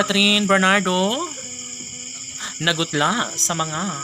Catherine Bernardo nagutla sa mga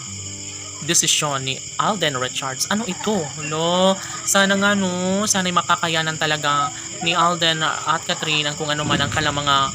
desisyon ni Alden Richards. Ano ito? Lo, sana nga no, sana'y makakayanan talaga ni Alden at Catherine kung ano man ang kalang mga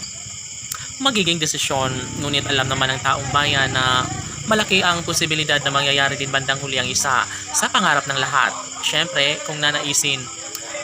magiging desisyon. Ngunit alam naman ng taong bayan na malaki ang posibilidad na mangyayari din bandang huli ang isa sa pangarap ng lahat. Siyempre, kung nanaisin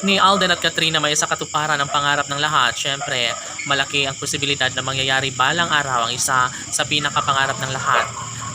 ni Alden at Katrina may isa katuparan ng pangarap ng lahat, syempre, malaki ang posibilidad na mangyayari balang araw ang isa sa pinakapangarap ng lahat.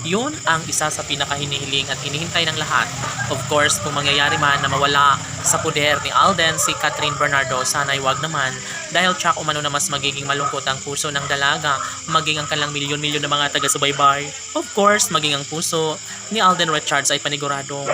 Yun ang isa sa pinakahinihiling at hinihintay ng lahat. Of course, kung mangyayari man na mawala sa poder ni Alden si Catherine Bernardo, sana'y wag naman dahil tsak umano na mas magiging malungkot ang puso ng dalaga, maging ang kalang milyon-milyon na mga taga-subaybay. Of course, maging ang puso ni Alden Richards ay paniguradong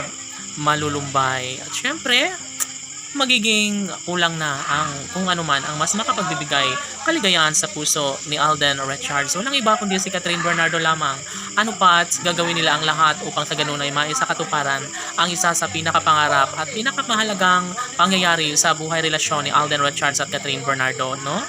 malulumbay. At syempre, magiging kulang na ang kung ano man ang mas makapagbibigay kaligayahan sa puso ni Alden Richards. Walang iba kundi si Catherine Bernardo lamang. Ano pa at gagawin nila ang lahat upang sa ganun ay maisa katuparan ang isa sa pinakapangarap at pinakamahalagang pangyayari sa buhay relasyon ni Alden Richards at Catherine Bernardo, no?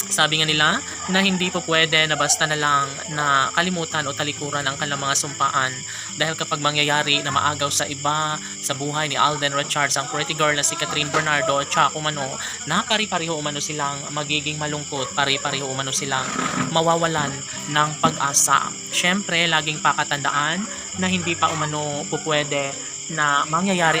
Sabi nga nila na hindi po pwede na basta na lang na kalimutan o talikuran ang kanilang mga sumpaan dahil kapag mangyayari na maagaw sa iba sa buhay ni Alden Richards ang pretty girl na si Catherine Bernardo at siya umano na pari-pareho umano silang magiging malungkot pari-pareho umano silang mawawalan ng pag-asa. Syempre, laging pakatandaan na hindi pa umano po pwede na mangyayari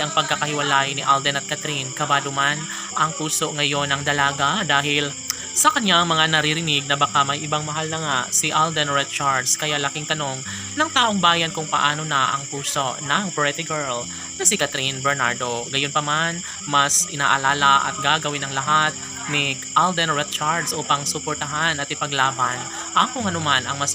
ang pagkakahiwalay ni Alden at Catherine kabado man ang puso ngayon ng dalaga dahil sa kanyang mga naririnig na baka may ibang mahal na nga si Alden Richards kaya laking tanong ng taong bayan kung paano na ang puso ng pretty girl na si Catherine Bernardo. Gayunpaman, mas inaalala at gagawin ng lahat ni Alden Richards upang suportahan at ipaglaban ang kung anuman ang mas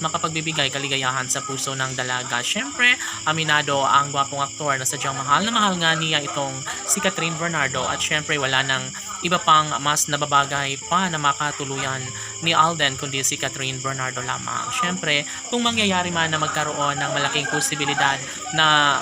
makapagbibigay kaligayahan sa puso ng dalaga. Siyempre, aminado ang gwapong aktor na sadyang mahal na mahal nga niya itong si Catherine Bernardo at siyempre wala nang iba pang mas nababagay pa na makatuluyan ni Alden kundi si Catherine Bernardo lamang. Siyempre, kung mangyayari man na magkaroon ng malaking posibilidad na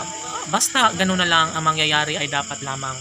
basta ganun na lang ang mangyayari ay dapat lamang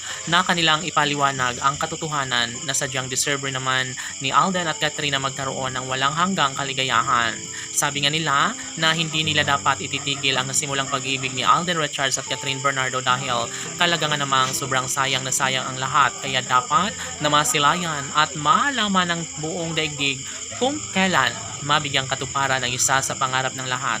na kanilang ipaliwanag ang katotohanan na sadyang deserver naman ni Alden at Katrina magkaroon ng walang hanggang kaligayahan. Sabi nga nila na hindi nila dapat ititigil ang nasimulang pag-ibig ni Alden Richards at Catherine Bernardo dahil talaga nga namang sobrang sayang na sayang ang lahat kaya dapat na masilayan at malaman ng buong daigdig kung kailan mabigyang katuparan ang isa sa pangarap ng lahat.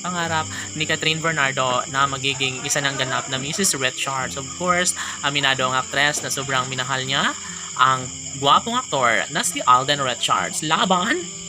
Pangarap ni Catherine Bernardo na magiging isa ng ganap na Mrs. Richards. Of course, aminado ang aktres na sobrang minahal niya ang gwapong aktor na si Alden Richards. Laban!